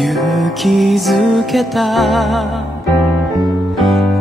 勇気づけた。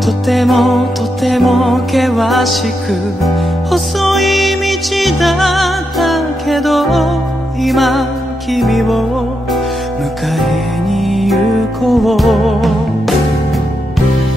とてもとても険しく細い道だったけど今君を迎えに行こう。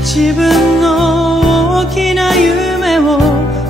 自分の大きな夢を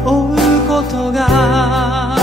追うことが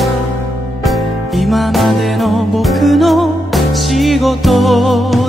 今までの僕の仕事。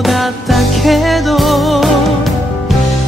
けど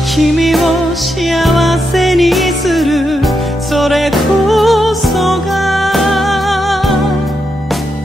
君を幸せにするそれこそが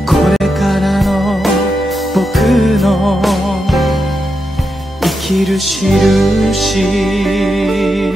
これからの僕の生きるしるし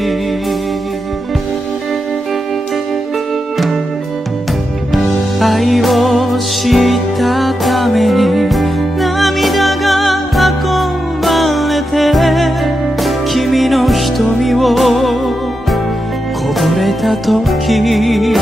時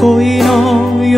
恋の喜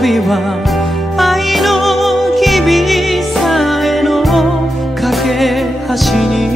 びは愛の日々さえの架け橋に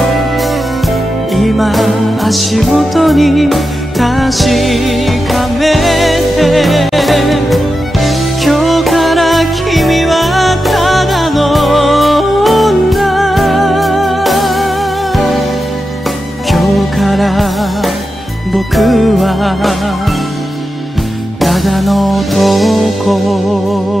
Lord.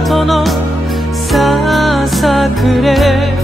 さのささくれ。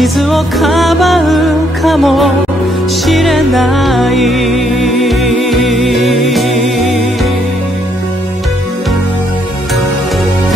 傷をかばうかもしれない。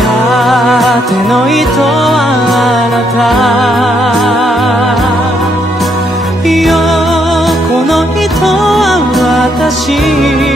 縦の糸はあなた。横の糸は私。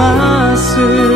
amasses.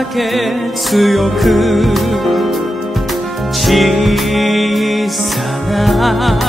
だけ強く小さな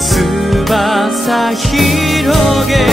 翼広げ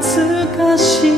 懐かしい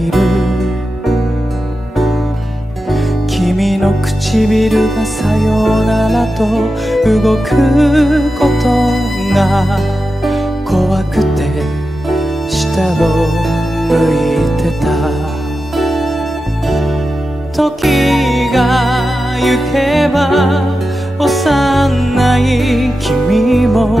時が行けば幼い君も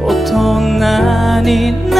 大人になる。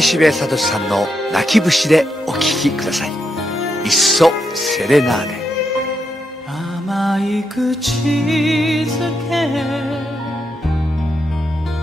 林部聡さんの泣き節でお聴きください。いっそセレナーデ。甘い口づけ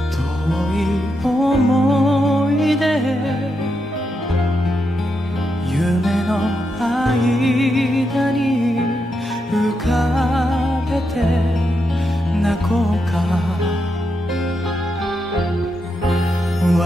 遠い思い出夢の間に浮かべて泣こうか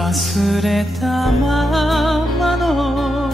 忘れたままの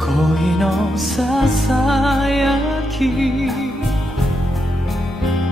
恋のささやき。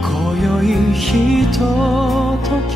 今宵ひととき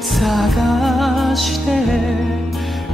探して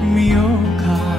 みようか。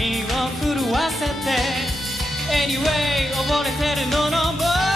身を震わせて。Anyway 溺れてるののも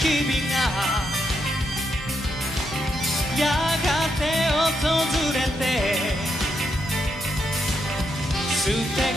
切な日々がやがて訪れて素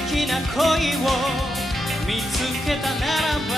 敵な恋を見つけたならば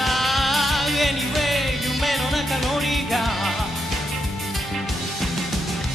Anyway 夢の中のりが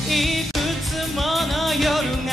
いくつもの夜が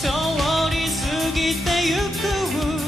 通り過ぎてゆく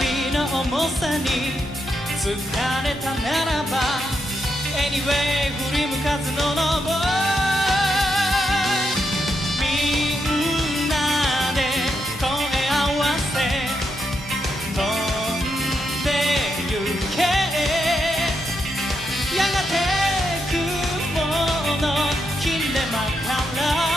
旅の重さに疲れたならば Anyway 振り向かずののぼ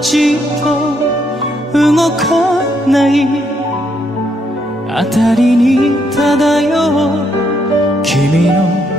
じと動かない。辺りに漂う君の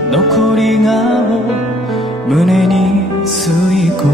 残り顔胸に吸い込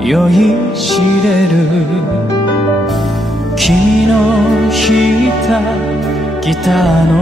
み酔いしれる。君の弾いたギターの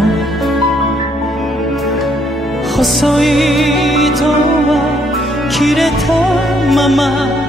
細い糸は切れたまま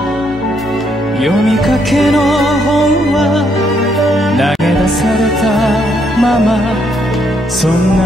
読みかけの本は投げ出されたままそんな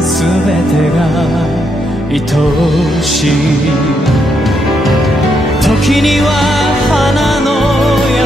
全てが愛しい。時には花の優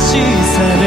しさで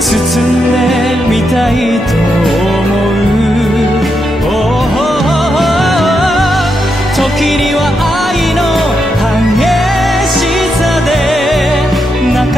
包んでみたいと思う。時に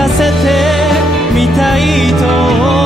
で泣かせてみたいと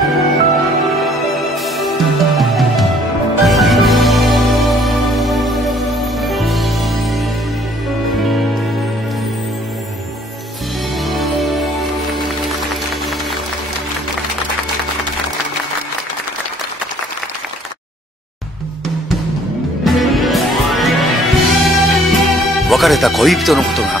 恋人のことが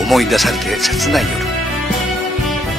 思い出されて切ない夜。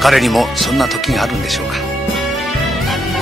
彼にもそんな時があるんでしょうか。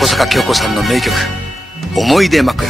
小坂京子さんの名曲「思い出枕」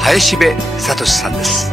林部聡さんです。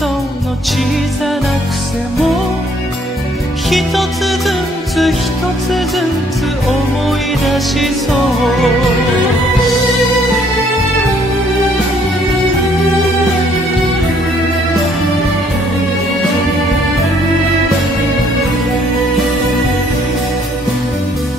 の人の小さな癖も一つずつ一つずつ思い出しそう。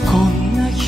こんな日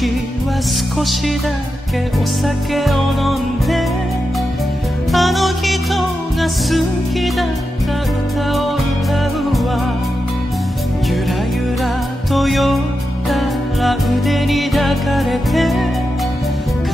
は少しだけお酒を飲んで好きだった歌を歌うわ。ゆらゆらと酔ったら腕に抱かれて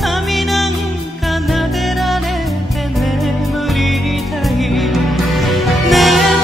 髪なんか撫でられて眠りたい。ねえ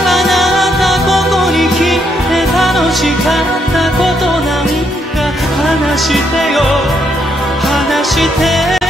あなたここに来て楽しかったことなんか話してよ。話して。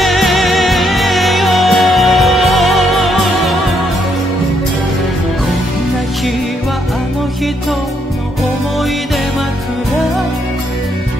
人の思い出枕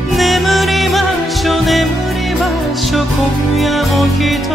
眠りましょ眠りましょ今夜も一人。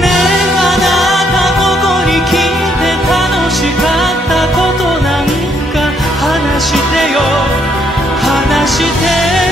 ねえあなたここに来て楽しかったことなんか話してよ。話して。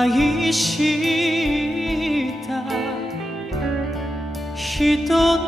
愛した人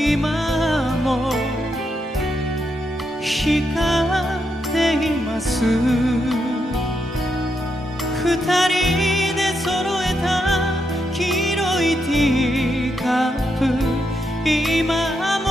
今も光っています。二人で揃えた黄色いティーカップ。今も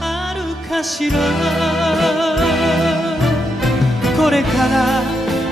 あるかしら。これから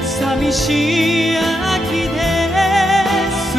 寂しい秋です。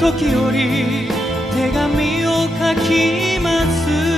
時折手紙を書きます。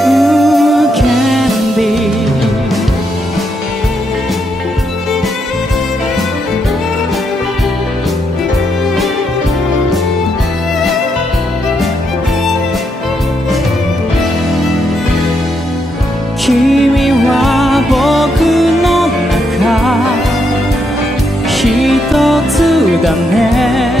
だね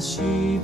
し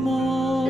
も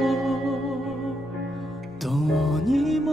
どうにも。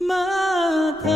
また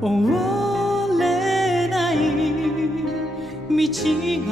終われない道が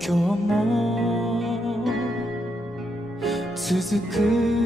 今日も続く。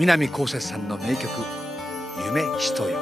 南こうせつさんの名曲「夢人。よ」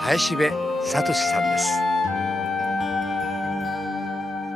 林部聡さんで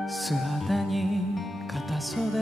す。素肌に片袖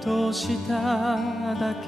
通しただけ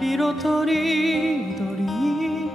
で色とりどりに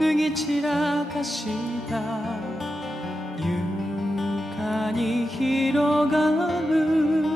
脱ぎ散らかした。床に広がる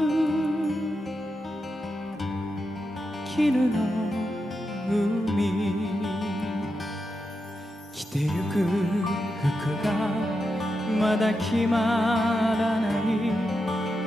絹の海着てゆく服がまだ決まらない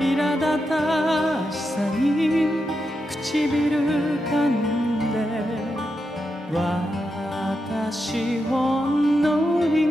苛立たしさに唇噛んで私ほんのり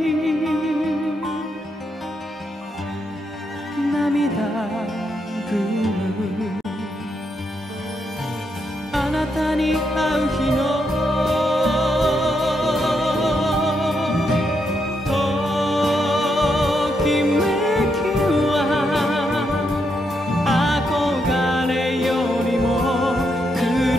涙ぐむあなたに会う日の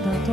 だと。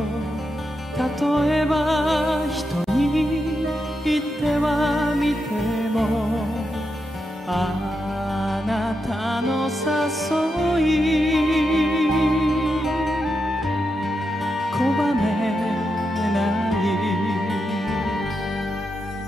例えば人に言ってはみてもあなたの誘い。拒めない。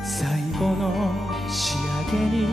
最後の仕上げに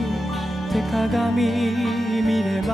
手鏡見れば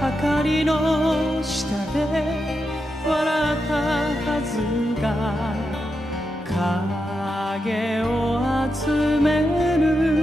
明かりの下で笑ったはずが影を集める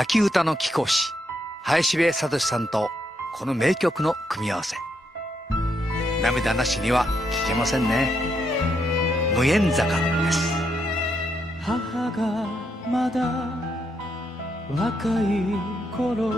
泣き歌の貴公子、林部聡さんとこの名曲の組み合わせ。涙なしには聴けませんね。無縁坂です。母がまだ若い頃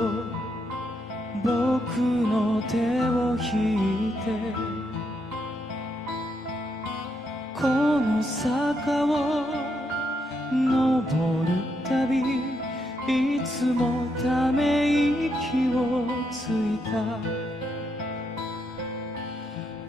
僕の手を引いてこの坂を登るたびいつもため息をついた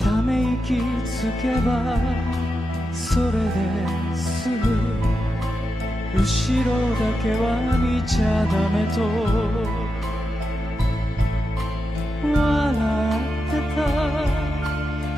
ため息つけばそれですぐ後ろだけは見ちゃダメと。笑ってた。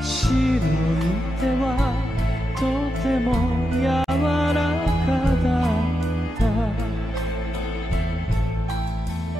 白い手はとても柔らかだ。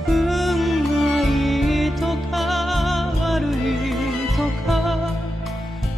運がいいとか悪いとか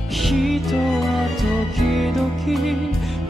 人は時々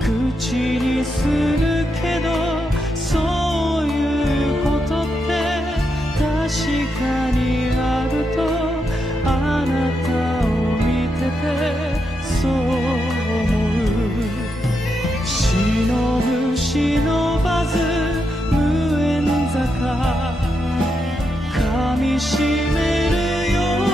口にするけど